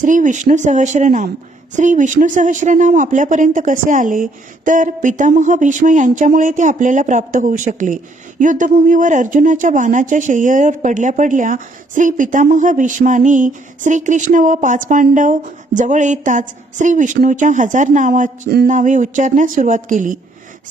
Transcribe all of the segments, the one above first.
श्री विष्णू सहस्रनाम. श्री विष्णू सहस्रनाम आपल्यापर्यंत कसे आले? तर पितामह भीष्म यांच्यामुळे ते आपल्याला प्राप्त होऊ शकले. युद्धभूमीवर अर्जुनाच्या बाणाच्या शय्यावर पडल्या पडल्या श्री पितामह भीष्माने श्रीकृष्ण व पाच पांडव जवळ येताच श्री विष्णूच्या हजार नावा नावे उच्चारण्यास सुरुवात केली.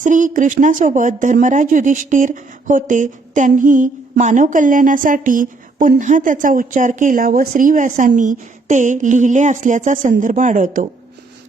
श्री कृष्णासोबत धर्मराज युधिष्ठिर होते. त्यांनी मानव कल्याणासाठी पुन्हा त्याचा उच्चार केला व श्री व्यासांनी ते लिहिले असल्याचा संदर्भ आढळतो.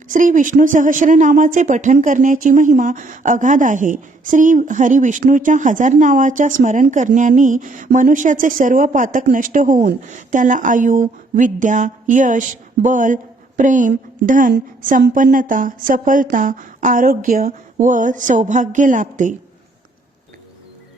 श्री विष्णू सहस्रनामाचे पठन करण्याची महिमा अगाध आहे. श्री हरी विष्णूच्या हजार नावाच्या स्मरण करण्याने मनुष्याचे सर्व पातक नष्ट होऊन त्याला आयु विद्या यश बल प्रेम धन संपन्नता सफलता आरोग्य व सौभाग्य लाभते.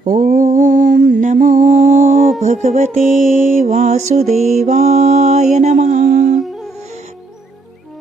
ॐ नमो भगवते वासुदेवाय नमः।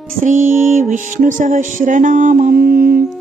श्रीविष्णुसहस्रनामम्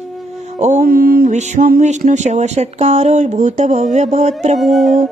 ॐ विश्वं विष्णुशवषट्कारो भूतभव्यभवत्प्रभो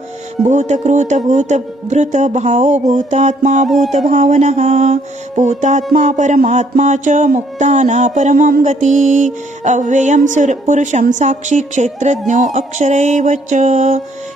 भूतकृतभूतभृत भावो भूतात्मा भूतभावनः। भूतात्मा परमात्मा च मुक्ताना परमं गति। अव्ययं सुर पुरुषं साक्षी क्षेत्रज्ञो अक्षर एव च।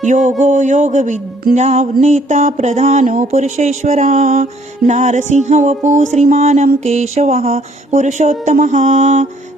योगो योगविज्ञानेता प्रधानो पुरुषेश्वरा। नारसिंह वपु श्रीमानं केशवः पुरुषोत्तमः।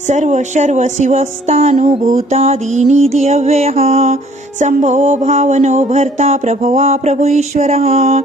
सर्वशर्वशिवस्थानुभूतादीनिधि अव्ययः शम्भो भावनो भर्ता प्रभवा प्रभु ईश्वरः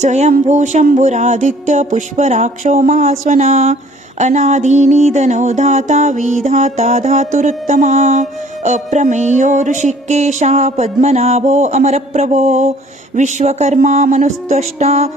स्वयंभू शम्भुरादित्य पुष्पराक्षो महास्वना अनादीनिधनो धाता विधाता धातुरुत्तमा। अप्रमेयो ऋषिकेशः पद्मनाभो अमरप्रभो। विश्वकर्मा मनुस्त्वष्टा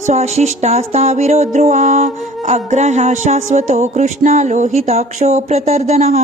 स्वाशिष्टास्ताविरो ध्रुवा अग्रः शाश्वतो कृष्णा लोहिताक्षो प्रतर्दनः।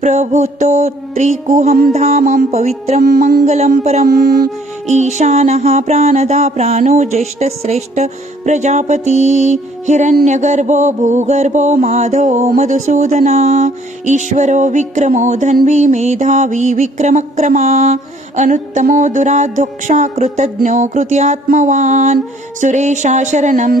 प्रभुतो त्रिकुहं धामं पवित्रं मङ्गलं परम् ईशानः प्राणदा प्राणो ज्येष्ठश्रेष्ठ प्रजापती। हिरण्यगर्भो भूगर्भो माधवो मधुसूदना। ईश्वरो विक्रमो धन्वी मेधावी विक्रमक्रमा। अनुत्तमो दुराधोक्षा कृतज्ञो कृत्यात्मवान्। सुरेशा शरणं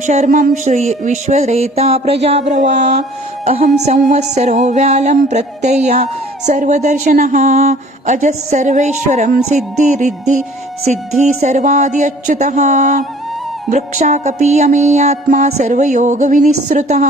शर्मं श्री विश्वरेता प्रजाब्रवा। अहं संवत्सरो व्यालं प्रत्यया सर्वदर्शनः। अजः सर्वेश्वरं सिद्धिरिद्धि सिद्धि सर्वाद्यच्युतः वृक्षाकपीयमेयात्मा सर्वयोगविनिःसृतः।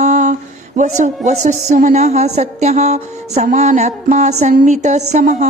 वसु वसुसुमनः सत्यः। समानात्मा सन्मितसमः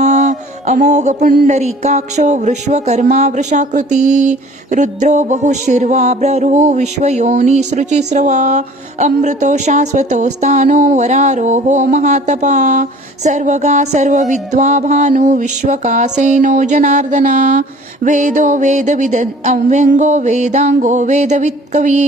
अमोघपुण्डरीकाक्षो वृष्वकर्मा वृषाकृती। रुद्रो बहुशिर्वाब्ररुः विश्वयोनि सृचिस्रवा। अमृतो शाश्वतो स्थानो वरारोहो महातपा। सर्वगा सर्वविद्वा भानु विश्वकासेनो जनार्दना वेदो वेदविद अव्यङ्गो वेदाङ्गो वेदवित्कवी।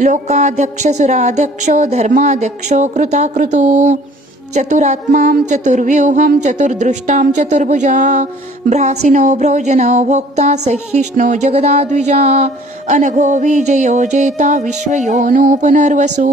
लोकाध्यक्षसुराध्यक्षो धर्माध्यक्षो कृताकृतु चतुरात्मां चतुर्व्यूहं चतुर्दृष्टां चतुर्भुजा भ्रासिनो भ्रोजनो भोक्ता सहिष्णो जगदाद्विजा अनघो विजयो जेता विश्वयोनु पुनर्वसु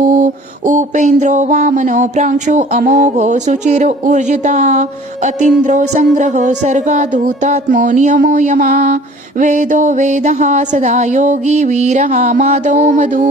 उपेन्द्रो वामनो प्रांशु अमोघो सुचिरो ऊर्जिता अतीन्द्रो सङ्ग्रहो सर्गाधूतात्मो नियमो यमा वेदो वेदः सदा योगी वीरः माधो मधु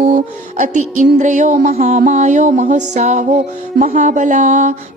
अति इन्द्रियो महामायो महोत्साहो महाबला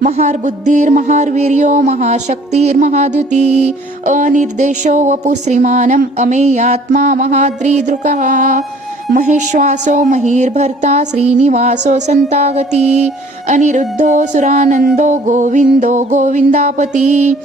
महार्बुद्धिर्महार्वीर्यो महाशक्तिर्महाद्युति। अनिर्देशो वपु श्रीमानम् अमेयात्मा महाद्रिदृकः। महेश्वासो महिर्भर्ता श्रीनिवासो सन्तागति। अनिरुद्धो सुरानन्दो गोविन्दो गोविन्दापति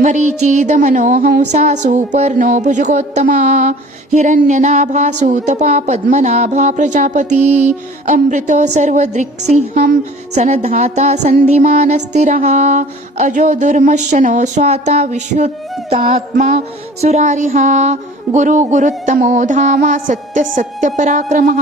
मरीचिदमनो हंसा सुपर्णो भुजगोत्तमा हिरण्यनाभा सूतपा पद्मनाभा प्रजापति अमृतो सर्वदृक्सिंहं सनधाता सन्धिमानस्थिरः अजो दुर्मशनो स्वाता विश्वतात्मा सुरारिः गुरु गुरुत्तमो धामा सत्य सत्यपराक्रमः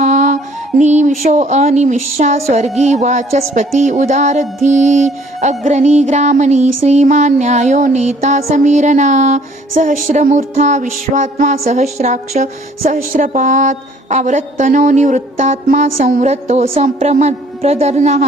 निमिषो अनिमिषा स्वर्गी वाचस्पति उदारद्धि। अग्रणी ग्रामणी श्रीमान् न्यायो नेता समीरना। सहस्रमूर्था विश्वात्मा सहस्राक्ष सहस्रपात् आवृत्तनो निवृत्तात्मा संवृत्तो सम्प्रम प्रदर्नः।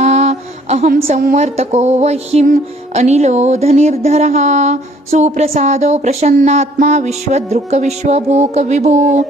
अहं संवर्तको वह्निम् अनिलो धनिर्धरः सुप्रसादो प्रसन्नात्मा विश्वदृक् विश्वभूक विभु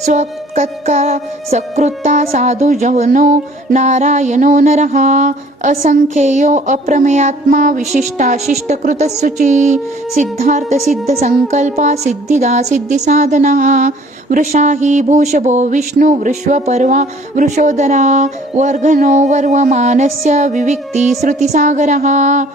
स्वकत्का सकृत्ता साधु जनो नारायणो नरः। असंख्येयो अप्रमेयात्मा विशिष्टाशिष्टकृतसुचि सिद्धार्थसिद्धसङ्कल्पा सिद्धिदा सिद्धिसाधनः वृषा हि भूषभो विष्णु वृष्वपर्वा वृषोदरा। वर्घनो वर्वमानस्य विविक्ति श्रुतिसागरः।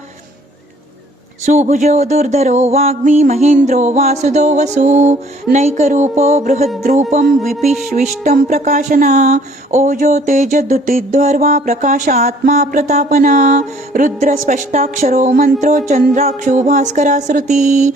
सुभुजो दुर्धरो वाग्मी महेन्द्रो वासुदो वसु। नैकरूपो बृहद्रूपं विपिष्विष्टं प्रकाशना। ओजो तेजद्युतिध्वर्वा प्रकाश आत्मा प्रतापना। रुद्रस्पष्टाक्षरो मन्त्रो चन्द्राक्षु भास्करा श्रुति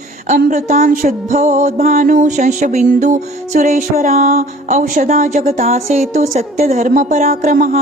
शुद्भोद्भानु शंशबिन्दु सुरेश्वरा। औषधा जगता सेतु सत्यधर्मपराक्रमः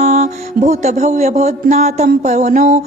भूतभव्यभोज्ञातं पवनो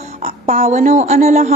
पावनो अनलः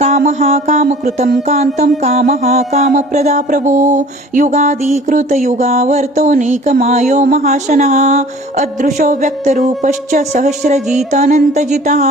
कामः कामकृतं कान्तं कामः कामप्रदा प्रभु युगादिकृतयुगावर्तो नैकमायो महाशनः। अदृशो व्यक्तरूपश्च सहस्रजितानन्तजितः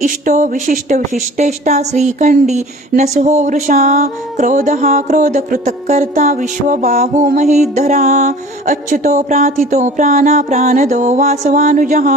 इष्टो विशिष्टविशिष्टेष्टा श्रीकण्डी नसुहो वृषा। क्रोधः क्रोधकृतकर्ता विश्वबाहु महीधरा। अच्युतो प्रार्थितो प्राणा प्राणदो वासवानुजः।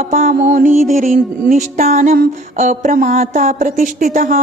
अपामो निधिनिष्ठानम् अप्रमाता प्रतिष्ठितः।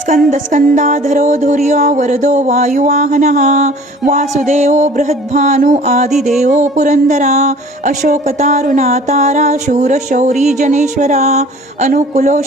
स्कन्दस्कन्दाधरो धुर्यो वरदो वायुवाहनः। वासुदेवो बृहद्भानु आदिदेवो पुरन्दरा। अशोकतारुणातारा शूरशौरी जनेश्वरा अनुकुलो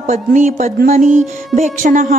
पद्मी पद्मनी भेक्षणः।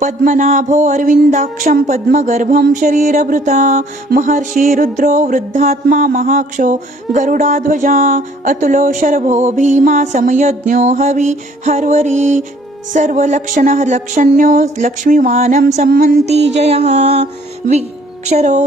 पद्मनाभो अरविन्दाक्षं पद्मगर्भं शरीरभृता। महर्षि रुद्रो वृद्धात्मा महाक्षो गरुडाध्वजा। अतुलो शर्भो भीमा समयज्ञो हवि हर्वरी। सर्वलक्षणः लक्षण्यो लक्ष्मीमानं सम्मन्ति जयः।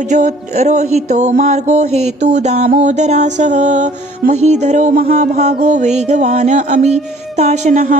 जो रोहितो मार्गो हेतु दामोदरासः महीधरो महाभागो वेगवान् अमिताशनः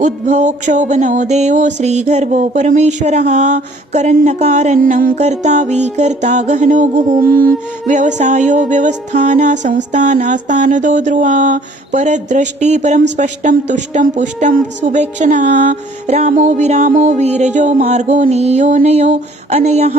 उद्भो क्षोभनो देवो श्रीगर्भो परमेश्वरः। करन्नकारन्नं कर्ता विकर्ता गहनो गुहुं व्यवसायो व्यवस्थाना संस्थानास्तानदो ध्रुवा। परद्रष्टि परं स्पष्टं तुष्टं पुष्टं सुवेक्षणः। रामो विरामो वीरजो मार्गो नीयो अनयः।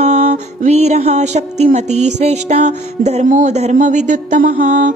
वीरः शक्तिमती श्रेष्ठा। धर्मो धर्मविदुत्तमः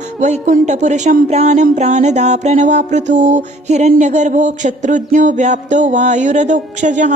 वैकुण्ठपुरुषं प्राणं प्राणदा प्रणवा पृथु हिरण्यगर्भो क्षत्रुज्ञो व्याप्तो वायुरदोक्षजः।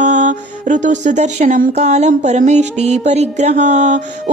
ऋतुसुदर्शनं कालं परमेष्टि परिग्रह।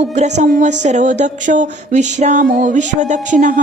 उग्रसंवत्सरो दक्षो विश्रामो विश्वदक्षिणः।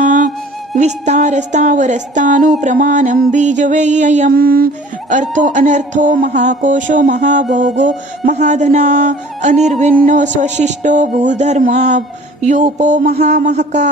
विस्तारस्तावरस्तानु प्रमाणं बीजव्ययम्। अर्थो अनर्थो महाकोशो महाभोगो महाधना। अनिर्विण्णो स्वशिष्टो भूधर्मा यूपो महामहका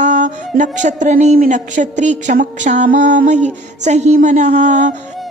नक्षत्रनेमि नक्षत्री क्षमक्षाम महि सहिमनः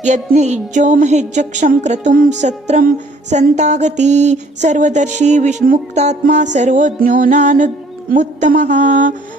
यज्ञयुज्यो महेज्जक्षं क्रतुं सत्रं सन्तागति सर्वदर्शी विमुक्तात्मा सर्वज्ञो नानु मुत्तमः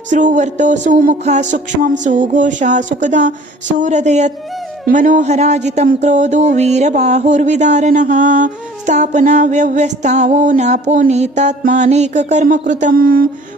श्रुवर्तो सुमुखा सूक्ष्मं सुघोषा सुखदा सुहृदयत् मनोहराजितं क्रोधो वीरबाहुर्विदारणः। स्थापना व्यव्यस्तावो नापो नेतात्मानेककर्मकृतं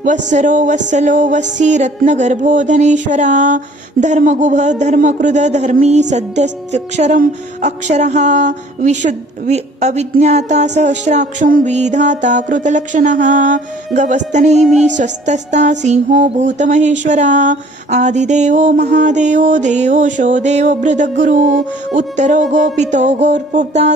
वत्सरो वत्सलो वत्सी रत्नगर्भो धनेश्वरा धर्मगुभ धर्मकृद धर्मी सद्यक्षरम् अक्षरः। विशुद् वि अविज्ञाता सहस्राक्षुं विधाता कृतलक्षणः। गवस्तनेमि स्वस्तस्ता सिंहो भूतमहेश्वरा। आदिदेवो महादेवो देवोशो देवभृदगुरु उत्तरो गोपितो गोर्पुक्ता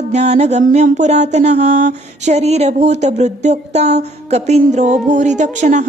ज्ञानगम्यं पुरातनः। शरीरभूतभृद्योक्ता कपीन्द्रो भूरिदक्षिणः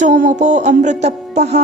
सोमपो अमृतप्पः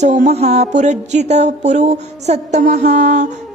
सोमः पुरज्जितपुरु सत्तमः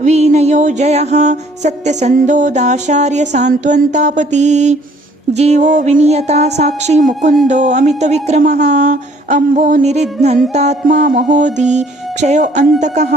वीनयो जयः सत्यसन्दोदाचार्य सान्त्वन्तापति। जीवो विनियता साक्षी मुकुन्दो अमितविक्रमः। अम्बो निरिध्नन्तात्मा महोदी क्षयो अन्तकः।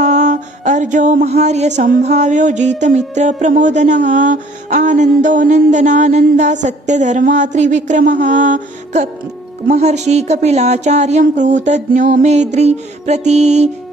अर्जो महार्य सम्भाव्यो जितमित्रप्रमोदनः आनन्दो नन्दनानन्दा सत्यधर्मा त्रिविक्रमः। महर्षि कपिलाचार्यं कृतज्ञो मेद्रि प्रति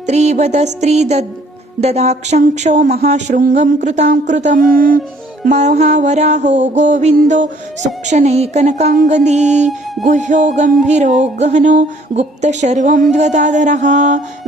त्रिवदस्त्री ददाक्षङ्क्षो महाशृङ्गं कृतां कृतम् महावराहो गोविन्दो सुक्षणैकनकाङ्गदी गुह्यो गम्भीरो गहनो गुप्तशर्वं द्वदाधरः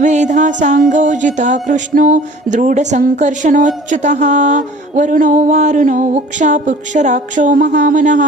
वेधासाङ्गोजिता कृष्णो दृढसङ्कर्षणोच्युतः वरुणो वारुणो वुक्षापुक्षराक्षो महामनः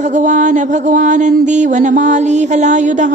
भगवान् भगवानन्दी वनमाली हलायुधः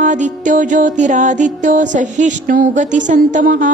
आदित्यो ज्योतिरादित्यो सहिष्णु गतिसन्तमः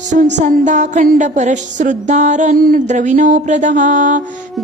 सुसन्दाखण्डपरश्रुद्धारन् द्रविणो प्रदः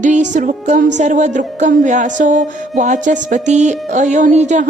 द्विसृक्कं सर्वदृक्कं व्यासो वाचस्पति अयोनिजः।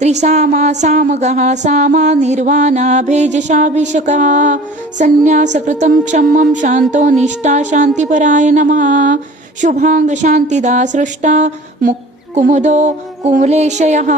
त्रिसामा सामगः सामा निर्वाणा भेजशाभिषकः। सन्न्यासकृतं क्षमं शान्तो निष्ठा शान्तिपरायणः शुभाङ्गशान्तिदा सृष्टा मुक् कुमुदो कुमलेशयः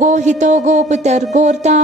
गोहितो गोपतिर्गोर्ता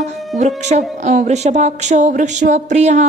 वृषभाक्षो वृषभप्रियः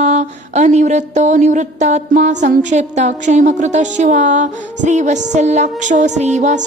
अनिवृत्तो निवृत्तात्मा संक्षेप्ता क्षेमकृतः शिवा श्रीवत्सल्लाक्षो श्रीवास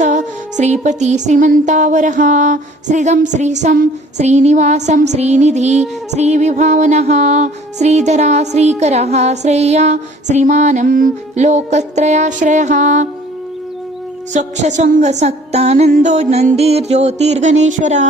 श्रीपति श्रीमन्तावरः श्रीदं श्रीसं श्रीनिवासं श्रीनिधि श्रीविभावनः श्रीधरा श्रीकरः श्रेया श्रीमानं लोकत्रयाश्रयः स्वक्षसङ्गसक्तानन्दो नन्दीर्ज्योतिर्गणेश्वरा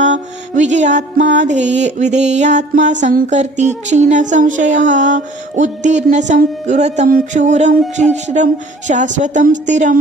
विजयात्मा ध्येये विधेयात्मा सङ्कर्ति क्षीणसंशयः उद्दीर्णसंकृतं क्षूरं क्षिश्रं शाश्वतं स्थिरं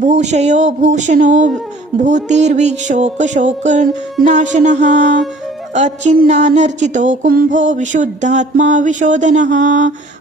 भूषयो भूषणो भूतिर्विशोकशोकनाशनः अचिन्नानर्चितो कुम्भो विशुद्धात्मा विशोधनः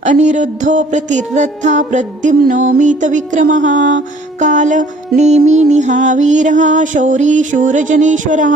अनिरुद्धो प्रतिरथा प्रद्युम्नो काल कालनेमिनिहा वीरः शौरी शूरजनेश्वरः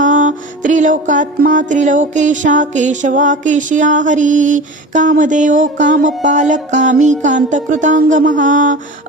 त्रिलोकात्मा त्रिलोकेशा केशवा केशिया हरी कामदेवो कामपालकामी कान्तकृताङ्गमः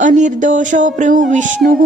अनिर्दोषो प्रभुविष्णुः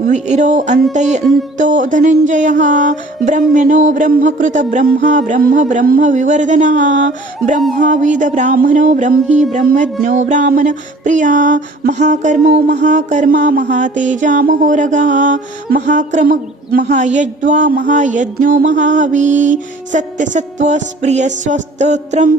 वीरो अन्तयन्तो धनञ्जयः। ब्रह्मणो ब्रह्मकृत ब्रह्मा ब्रह्म ब्रह्म विवर्धनः। ब्रह्माविद ब्राह्मणो ब्रह्मी ब्रह्मज्ञो ब्राह्मण प्रिया। महाकर्मो महाकर्मा महातेजा महोरगः। महाक्रम महायज्वा महायज्ञो महाहवी सत्यसत्त्वस्प्रियस्वस्तोत्रं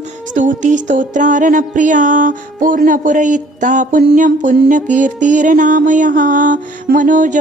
स्तुतिस्तोत्रारणप्रिया पूर्णपुरयित्ता पुण्यं पुण्यकीर्तिरनामयः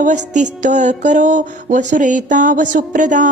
मनोजवस्तिस्तकरो वसुरेता वसुप्रदा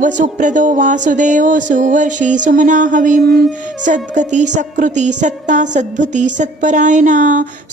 वसुप्रदो वासुदेवो सुवर्षी सुमना हवीं। सद्गति सकृति सत्ता सद्भुति सत्परायणा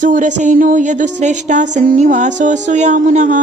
सूरसेनो यदुश्रेष्ठा सन्निवासो सुयामुनः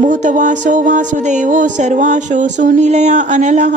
भूतवासो वासुदेवो सर्वाशो सुनिलया अनलः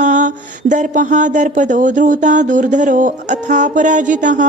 दर्पः दर्पदो द्रुता दुर्धरो अथा पराजितः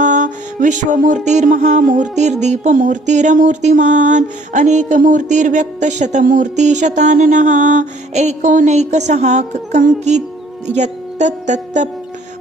विश्वमूर्तिर्महामूर्तिर्दीपमूर्तिरमूर्तिमान् अनेकमूर्तिर्व्यक्तशतमूर्तिशताननः एकोनैकसः कङ्कित् यत्तत्तत्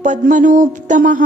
पद्मनोत्तमः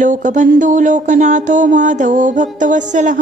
लोकबन्धु लोकनाथो माधवो भक्तवत्सलः।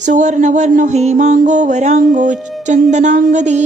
सुवर्णवर्णो हेमाङ्गो वराङ्गो चन्दनाङ्गदी।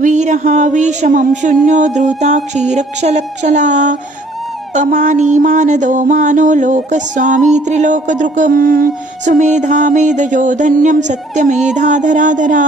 वीरः विषमं शून्यो धृताक्षीरक्षलक्षला अमानी मानदो मानो लोकस्वामी त्रिलोकदृकं सुमेधा मेधयो धन्यं सत्यमेधाधराधरा।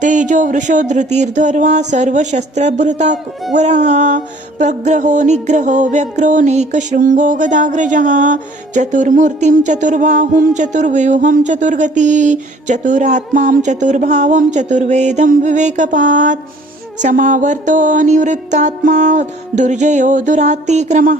तेजो वृषो धृतिर्ध्वर्वा सर्वशस्त्रभृता वरः प्रग्रहो निग्रहो व्यग्रो नैकशृङ्गो गदाग्रजः। चतुर्मूर्तिं चतुर्बाहुं चतुर्व्यूहं चतुर्गति। चतुरात्मां चतुर्भावं चतुर्वेदं विवेकपात्। समावर्तो निवृत्तात्मा दुर्जयो दुरातिक्रमः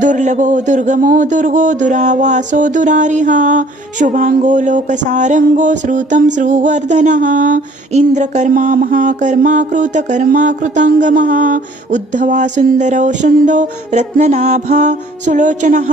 दुर्लभो दुर्गमो दुर्गो दुरावासो दुरारिहा। शुभाङ्गो लोकसारङ्गो श्रुतं श्रुवर्धनः। इन्द्रकर्मा महाकर्मा कृतकर्मा कृताङ्गमः। उद्धवा सुन्दरौ शृन्दो रत्ननाभा सुलोचनः।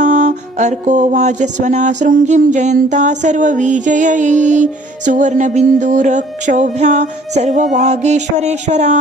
अर्को वाजस्वना शृङ्गिं जयन्ता सर्वविजयी। सुवर्णबिन्दुरक्षोभ्या सर्ववागेश्वरेश्वरा।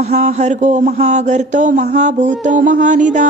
महाहर्गो महागर्तो महाभूतो महानिदा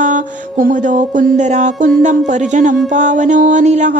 कुमुदो कुन्दरा कुन्दं पर्जनं पावनो अनिलः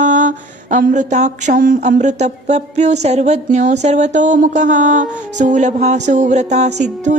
अमृताक्षम् अमृतप्यु सर्वज्ञो सर्वतोमुखः सुलभा सुव्रता सिद्धु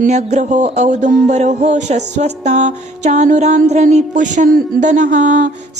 न्यग्रहो औदुम्बरोः शस्वस्ता चानुरान्ध्रनिपुषन्दनः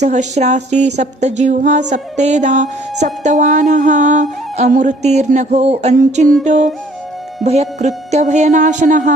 सहस्रास्ति सप्तजिह्वा सप्तेदा सप्तवानः अमृतिर्नघो अञ्चिन्तो भयकृत्यभयनाशनः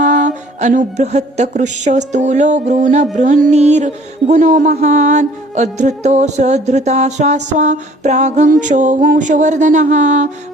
अनुबृहत्त कृश्य स्थूलो बृहन्नीर्गुणो महान्। अधृतो सधृता श्वास्वा प्रागंक्षो वंशवर्धनः।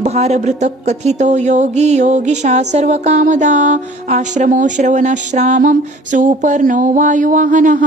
भारभृतः कथितो योगी योगिशा सर्वकामदा। आश्रमो श्रवणश्रामं सुपर्णो वायुवाहनः।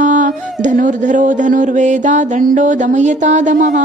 धनुर्धरो धनुर्वेदा दण्डो दमयता दमः।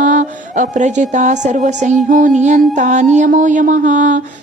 अप्रजिता सर्वसंहो नियन्ता नियमो यमः।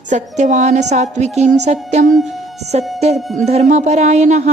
सत्यवान् सात्विकीं सत्यं सत्यधर्मपरायणः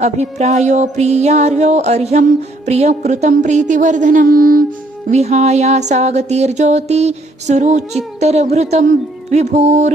अभिप्रायो प्रियार्यो अर्ह्यं प्रियकृतं प्रीतिवर्धनं। विहायासागतिर्ज्योति सुरुचित्तरभृतं विभूर्।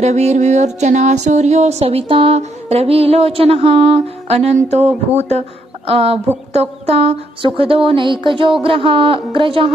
रविर्विवर्चना सूर्यो सविता रविलोचनः। अनन्तो भूत भुक्तोक्ता सुखदो नैकजो ग्रहा ग्रजः।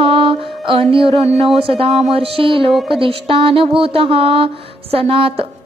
अनिरुन्नो सदामर्षि लोकदिष्टानुभूतः सनात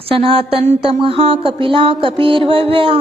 सनातन्तमः कपिला कपिर्व्ययः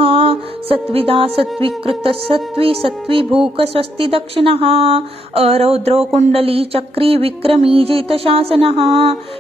सत्विदा सत्वी सत्त्वी सत्त्विभूक स्वस्ति दक्षिणः अरौद्रो कुण्डली चक्री विक्रमी जितशासनः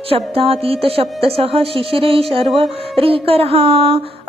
शब्दातीतशब्दसः शिशिरे शर्वरीकरः।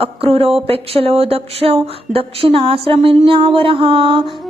अक्रूरोपेक्षलो दक्षो दक्षिणाश्रमिण्यावरः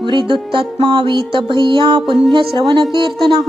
वृदुत्तत्मा वीतभय्या पुण्यश्रवणकीर्तनः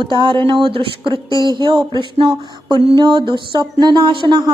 उतारणो दुष्कृतेह्यो पृष्णो पुण्यो दुःस्वप्ननाशनः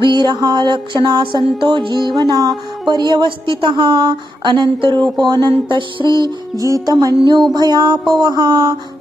वीरः लक्षणासन्तो जीवना पर्यवस्थितः अनन्तरूपोऽनन्तश्री जितमन्युभयापवः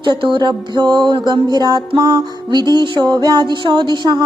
चतुरभ्यो गम्भीरात्मा विदिशो व्यादिशो दिशः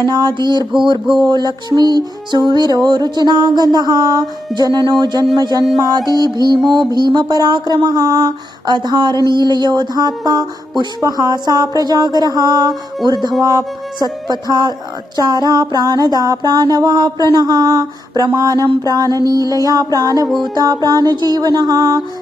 अनादिर्भूर्भुवो लक्ष्मी सुवीरो रुचिनागन्धः जननो जन्म जन्मादि भीमो भीमपराक्रमः, अधारनीलयोधात्मा पुष्पहासा प्रजागरः, ऊर्ध्वा सत्पथाचारा प्राणदा प्राणवः प्रणः प्रमाणं प्राणनीलया प्राणभूता प्राणजीवनः,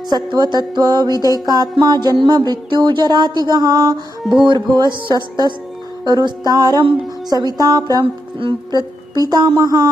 सत्त्वतत्त्वविदेकात्मा जन्म मृत्युजरातिगः भूर्भुवस्वस्तरुस्तारं सविता प्र पितामहा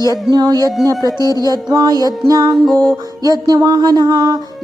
यज्ञो यज्ञप्रतिर्यद्वा यज्ञाङ्गो यज्ञवाहनः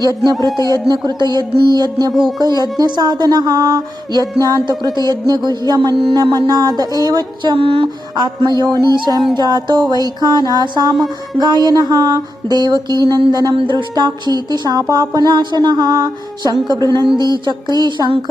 यज्ञभृत यज्ञकृत यज्ञी यज्ञभूक यज्ञसाधनः यज्ञान्तकृतयज्ञगुह्यमन्नमनाद एव चम् आत्मयोनि स्वयं जातो वैखानासाम गायनः देवकीनन्दनं दृष्टा क्षीतिशापापनाशनः शङ्खबृहनन्दी चक्री शङ्ख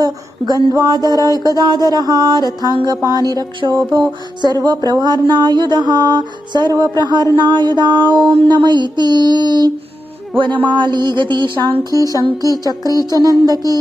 गन्ध्वाधर गदाधरः रथाङ्गपानिरक्षोभो सर्वप्रहरणायुधः सर्वप्रहरणायुधा ॐ नम इति। वनमाली गती शाङ्खी शङ्की चक्री च नन्दकी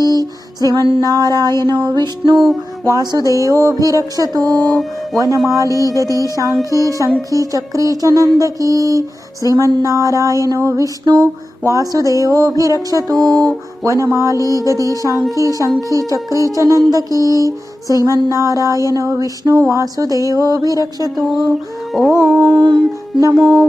श्रीमन्नारायणो विष्णु वासुदेवोऽभिरक्षतु। वनमाली गदी शाङ्खी शङ्खी चक्री च नन्दकी। श्रीमन्नारायणो विष्णु वासुदेवोऽभिरक्षतु। वनमाली गदी शाङ्खी शङ्खी चक्री च नन्दकी। श्रीमन्नारायणो विष्णु वासुदेवोऽभिरक्षतु। ॐ नमो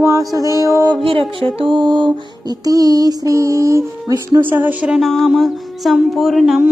वासुदेवोऽभिरक्षतु। इति श्रीविष्णुसहस्रनाम सम्पूर्णं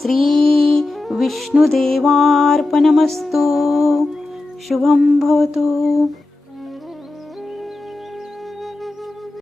श्रीविष्णुदेवार्पणमस्तु शुभं भवतु